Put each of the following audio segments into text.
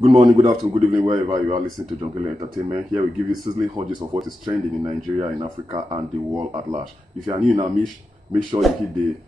Good morning, good afternoon, good evening, wherever you are listening to Jongelo Entertainment. Here we give you sizzling hodges of what is trending in Nigeria, in Africa, and the world at large. If you are new in niche, make sure you hit the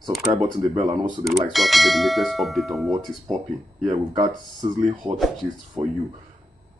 subscribe button, the bell, and also the like so to get the latest update on what is popping. Here we've got sizzling hot gist for you.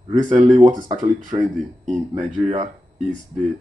Recently, what is actually trending in Nigeria is the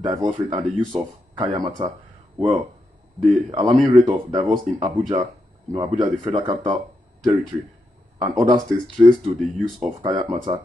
divorce rate and the use of Kayamata. Well, the alarming rate of divorce in Abuja, you know, Abuja, the federal capital territory, and other states traced to the use of kayamata.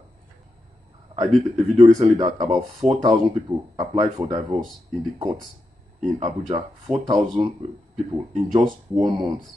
I did a video recently that about 4,000 people applied for divorce in the courts in Abuja. 4,000 people in just one month.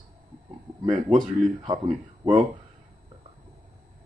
Man, what's really happening? Well,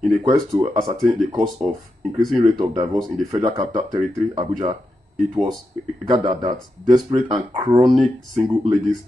in a quest to ascertain the cause of increasing rate of divorce in the federal capital territory, Abuja, it was gathered that desperate and chronic single ladies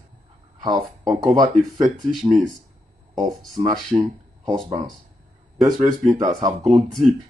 have uncovered a fetish means of snatching husbands. Desperate sprinters have gone deep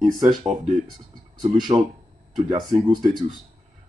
in search of the solution to their single status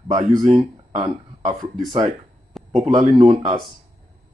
by using an aphrodisiac, popularly known as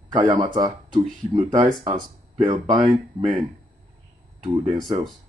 kayamata, to hypnotize and spellbind men to themselves.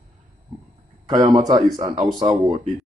Kayamata is an Hausa word. It,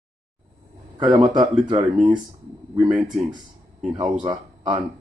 kayamata literally means women things in Hausa, and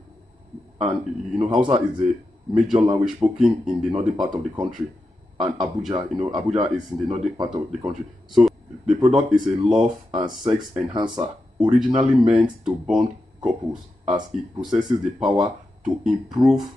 and you know Hausa is the major language spoken in the northern part of the country, and Abuja, you know Abuja is in the northern part of the country. So the product is a love and sex enhancer, originally meant to bond couples, as it possesses the power to improve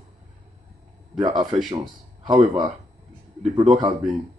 their affections. However, the product has been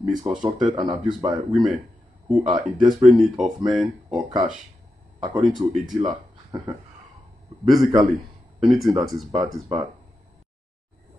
misconstructed and abused by women who are in desperate need of men or cash, according to a dealer. Basically, anything that is bad is bad.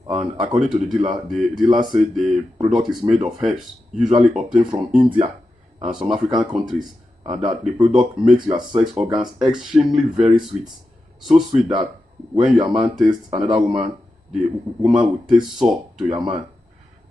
And according to the dealer, the dealer said the product is made of herbs, usually obtained from India and some African countries, and that the product makes your sex organs extremely very sweet. So sweet that when your man tastes another woman, the woman will taste sore to your man.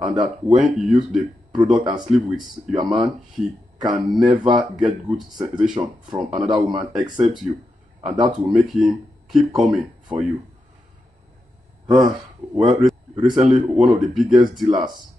And that when you use the product and sleep with your man, he can never get good sensation from another woman except you. And that will make him keep coming for you. Uh, well, re recently, one of the biggest dealers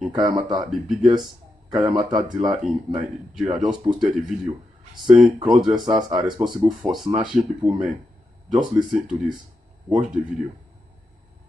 in Kayamata, the biggest Kayamata dealer in Nigeria, just posted a video saying cross-dressers are responsible for snatching people men. Just listen to this. Watch the video.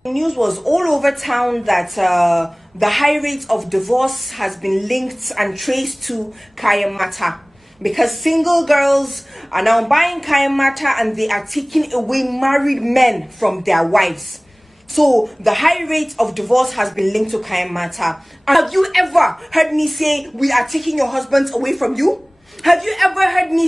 News was all over town that uh, the high rate of divorce has been linked and traced to Kayamata because single girls are now buying Kayamata and they are taking away married men from their wives. So the high rate of divorce has been linked to Kayamata. Have you ever heard me say we are taking your husbands away from you? Have you ever heard me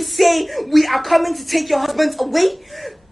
say we are coming to take your husbands away?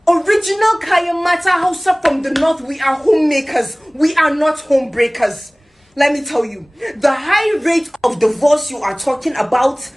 Original Kayamata Hausa from the north, we are homemakers. We are not homebreakers. Let me tell you, the high rate of divorce you are talking about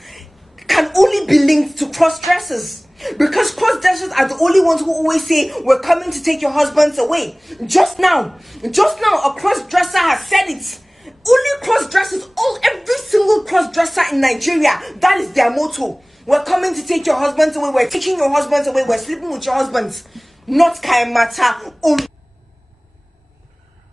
can only be linked to cross dressers. Because cross dressers are the only ones who always say, We're coming to take your husbands away. Just now, just now, a cross dresser has said it. Only cross dressers, all every single cross dresser in Nigeria, that is their motto. We're coming to take your husbands away. We're taking your husbands away. We're sleeping with your husbands. Not Kayamata. Only.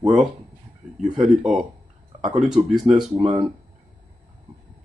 Well, you've heard it all. According to businesswoman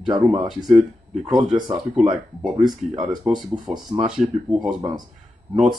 Jaruma, she said the cross-dressers, people like Bobrisky, are responsible for smashing people's husbands, not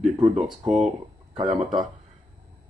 the products called Kayamata.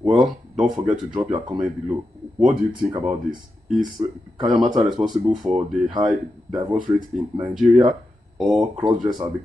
Well, don't forget to drop your comment below. What do you think about this? Is Kayamata responsible for the high divorce rate in Nigeria or cross-dressers?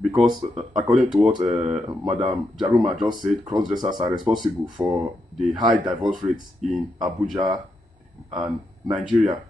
Because according to what uh, Madam Jaruma just said, cross-dressers are responsible for the high divorce rates in Abuja and Nigeria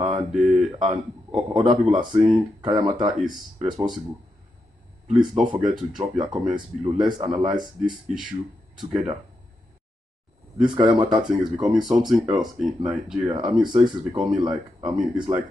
and they and other people are saying Kayamata is responsible. Please don't forget to drop your comments below. Let's analyze this issue together. This Kayamata thing is becoming something else in Nigeria. I mean, sex is becoming like, I mean, it's like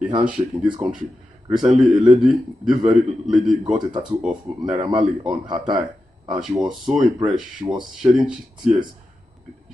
a handshake in this country. Recently, a lady, this very lady got a tattoo of Naira Marley on her thigh. And she was so impressed. She was shedding tears.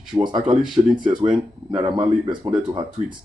She was actually shedding tears when Naira Marley responded to her tweets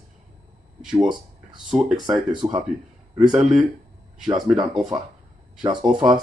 she was so excited, so happy. Recently, she has made an offer. She has offered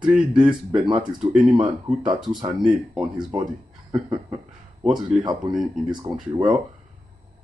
three days bedmatics to any man who tattoos her name on his body. what is really happening in this country? Well,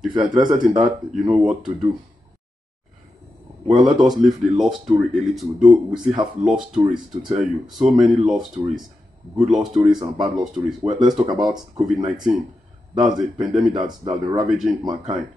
If you're interested in that, you know what to do. Well, let us leave the love story a little, though we still have love stories to tell you. So many love stories, good love stories and bad love stories. Well, let's talk about COVID 19. That's the pandemic that's, that's been ravaging mankind.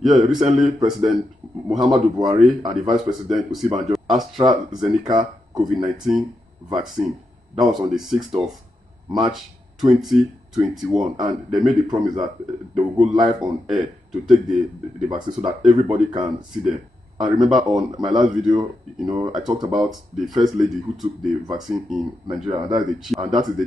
Yeah, recently, President Muhammadu Buhari and the Vice President Osinbajo AstraZeneca COVID 19 vaccine. That was on the 6th of March 2021. And they made the promise that uh, they will go live on air to take the, the, the vaccine so that everybody can see them. And remember on my last video, you know, I talked about the first lady who took the vaccine in Nigeria, and that is the chief, and that is the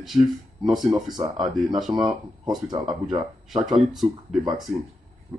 chief nursing officer at the National Hospital, Abuja. She actually took the vaccine,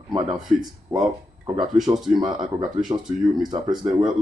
Madam Faith. Well, congratulations to you, ma, and congratulations to you, Mr. President. Well,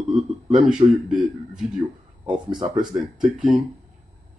let me show you the video of Mr. President taking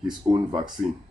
his own vaccine.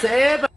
Seba.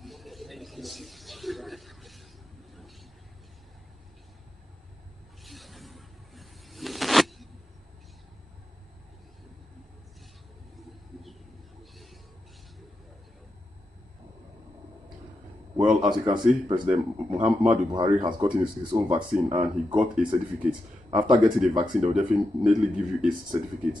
Well, as you can see, President Muhammadu Buhari has gotten his, his, own vaccine and he got a certificate. After getting the vaccine, they will definitely give you a certificate,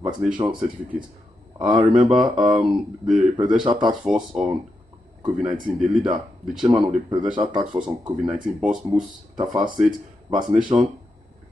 vaccination certificate. Uh, remember, um, the Presidential Task Force on COVID-19, the leader, the chairman of the Presidential Task Force on COVID-19, Boss Mustapha said vaccination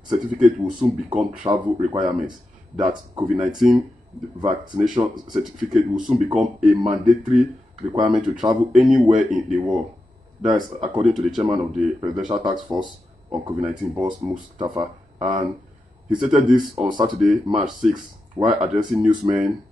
certificate will soon become travel requirements. That COVID-19 vaccination certificate will soon become a mandatory requirement to travel anywhere in the world. That's according to the chairman of the Presidential Task Force on COVID-19, Boss Mustapha. And he stated this on Saturday, March 6, while addressing newsmen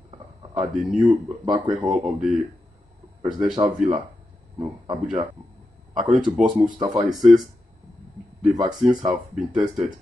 at the new banquet hall of the Presidential Villa, no, Abuja. According to Boss Mustapha, he says the vaccines have been tested.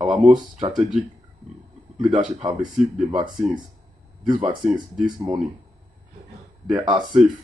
Our most strategic leadership have received the vaccines, these vaccines this morning they are safe,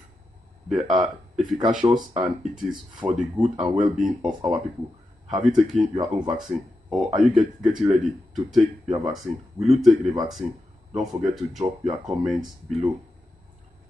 they are efficacious, and it is for the good and well-being of our people. Have you taken your own vaccine? Or are you get, getting ready to take your vaccine? Will you take the vaccine? Don't forget to drop your comments below.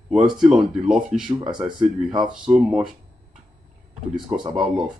Well, still on the love issue, as I said, we have so much to discuss about love.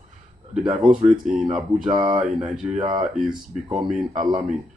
The divorce rate in Abuja, in Nigeria, is becoming alarming.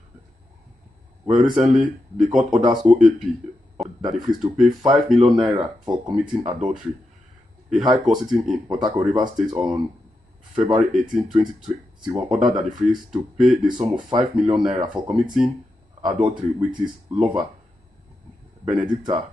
Well, recently, the court orders OAP, that he is to pay 5 million naira for committing adultery. A high court sitting in Harcourt River State on February 18, 2021 ordered that the freeze to pay the sum of 5 million naira for committing adultery with his lover, Benedicta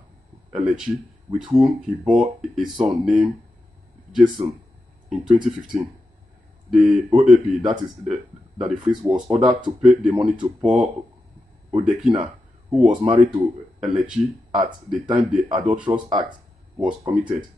Elechi, with whom he bore a son named Jason in 2015. The OAP, that is the, that the freeze was ordered to pay the money to Paul Odekina, who was married to Elechi at the time the adulterous act was committed.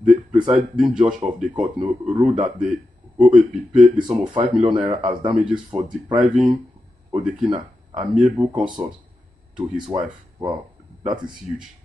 The presiding judge of the court ruled that the OAP paid the sum of 5 million naira as damages for depriving Odekina, a amiable consort, to his wife. Wow, that is huge.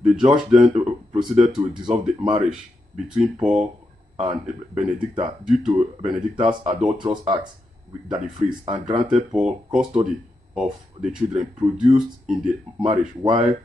The judge then uh, proceeded to dissolve the marriage between Paul and Benedicta due to Benedicta's adulterous acts with Daddy Freeze and granted Paul custody of the children produced in the marriage while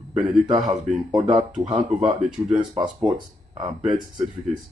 Benedicta has been ordered to hand over the children's passports and birth certificates.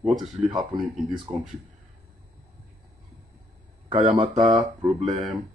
What is really happening in this country? Kayamata problem,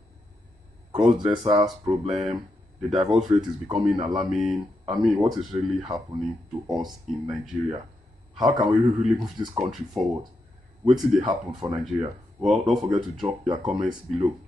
cross-dressers problem, the divorce rate is becoming alarming. I mean, what is really happening to us in Nigeria? How can we really move this country forward? What did they happen for Nigeria? Well, don't forget to drop your comments below.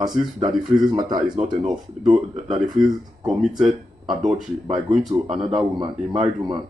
As if that the Freeze's matter is not enough, though that the Freeze committed adultery by going to another woman, a married woman,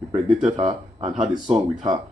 impregnated her and had a son with her.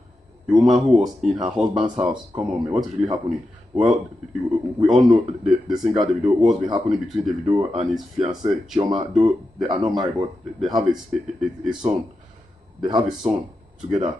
The woman who was in her husband's house. Come on, man, what is really happening? Well, we all know the, the singer Davido, what's been happening between Davido and his fiancée Chioma, though they are not married, but they have a, a, a son. They have a son together.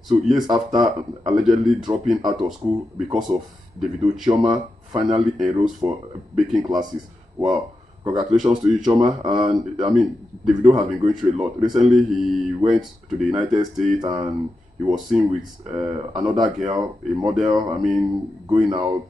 So years after allegedly dropping out of school because of Davido, Chioma finally enrolls for baking classes. Wow. Congratulations to you, Chioma. And I mean, Davido has been going through a lot. Recently, he went to the United States and he was seen with uh, another girl, a model. I mean, going out.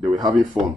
They were having fun.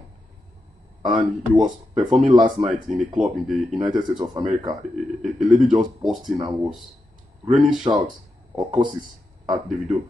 And he was performing last night in a club in the United States of America. A, a, a lady just burst in and was raining shouts or curses at Davido.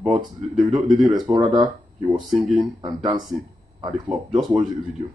But Davido didn't respond, rather, he was singing and dancing at the club. Just watch this video.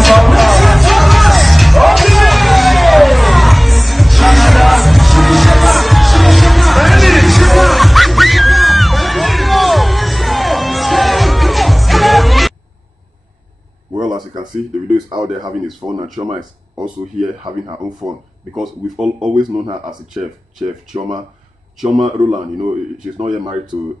Well, as you can see, the video is out there having his fun, and Chioma is also here having her own fun because we've all, always known her as a chef, Chef Choma. Chioma Rowland, you know, she's not yet married to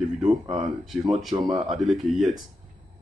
Davido, and she's not Chioma Adeleke yet,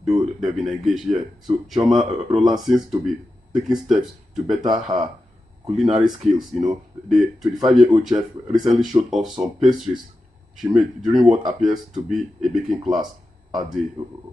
though they've been engaged yet. So Chioma uh, Rowland seems to be taking steps to better her culinary skills. You know, the 25-year-old chef recently showed off some pastries she made during what appears to be a baking class at the uh,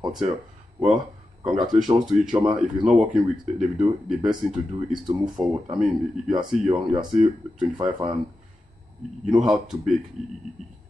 hotel. Well, congratulations to you, Chioma. If he's not working with Davido, the best thing to do is to move forward. I mean, you are still young, you are still 25, and you know how to bake.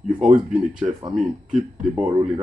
You've always been a chef. I mean, keep the ball rolling.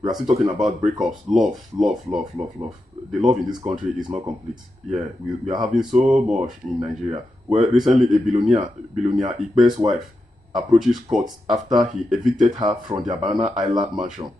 We are still talking about breakups. Love, love, love, love, love. The love in this country is not complete. Yeah, we, we are having so much in Nigeria. Well, recently a billionaire, billionaire Ikpe's wife, approaches court after he evicted her from their Banana Island mansion.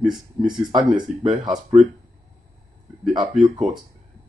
Miss, Mrs. Agnes Ikpe has prayed the appeal court,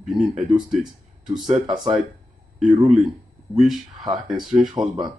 Benin, Edo State, to set aside a ruling which her estranged husband,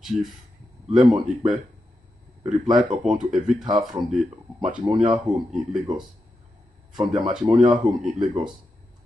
Chief Lemon Ikpe, replied upon to evict her from the matrimonial home in Lagos. From their matrimonial home in Lagos,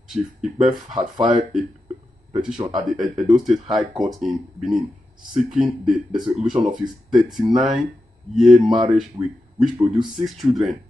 Chief Ikpe had filed a petition at the Edo State High Court in Benin seeking the, dissolution of his 39-year marriage with which produced six children.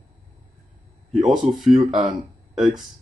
He also filed an ex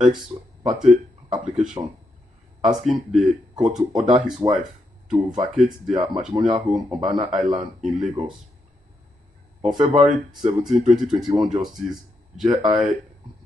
ex parte application asking the court to order his wife to vacate their matrimonial home on Banana Island in Lagos. On February 17, 2021, Justice J.I.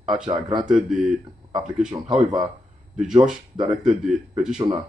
Archer granted the application. However, the judge directed the petitioner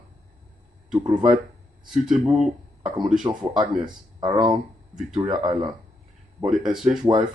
to provide suitable accommodation for Agnes around Victoria Island. But the estranged wife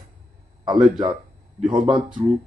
alleged that the husband threw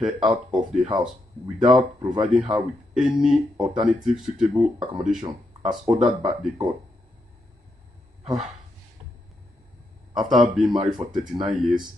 her out of the house without providing her with any alternative suitable accommodation as ordered by the court. After being married for 39 years,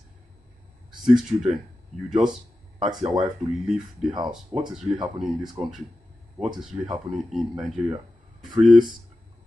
six children, you just ask your wife to leave the house. What is really happening in this country? What is really happening in Nigeria? Freeze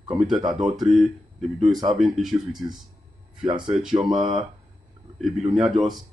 committed adultery. The Davido is having issues with his fiancée Chioma. A billionaire just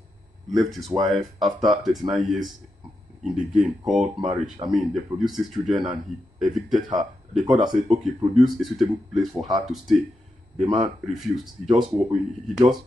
left his wife after 39 years in the game called marriage. I mean, they produced six children and he evicted her. The court has said, okay, produce a suitable place for her to stay. The man refused. He just he just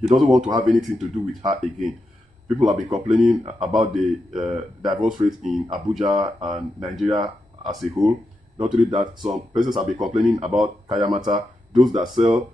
he doesn't want to have anything to do with her again. People have been complaining about the uh, divorce rate in Abuja and Nigeria as a whole. Not only that, some persons have been complaining about Kayamata. Those that sell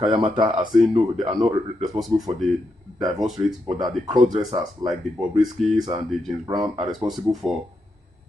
Kayamata are saying no, they are not responsible for the divorce rates, but that the cross-dressers like the Bobriskis and the James Brown are responsible for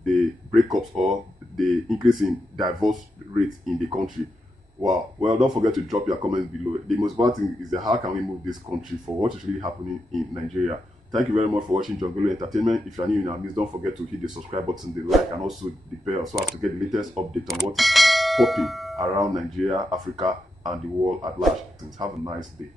the breakups or the increase in divorce rate in the country. Wow. Well, don't forget to drop your comments below. The most important thing is how can we move this country for what is really happening in Nigeria. Thank you very much for watching Jongelo Entertainment. If you are new in our midst, don't forget to hit the subscribe button, the like, and also the bell so as to get the latest update on what is popping around Nigeria, Africa, and the world at large. Have a nice day.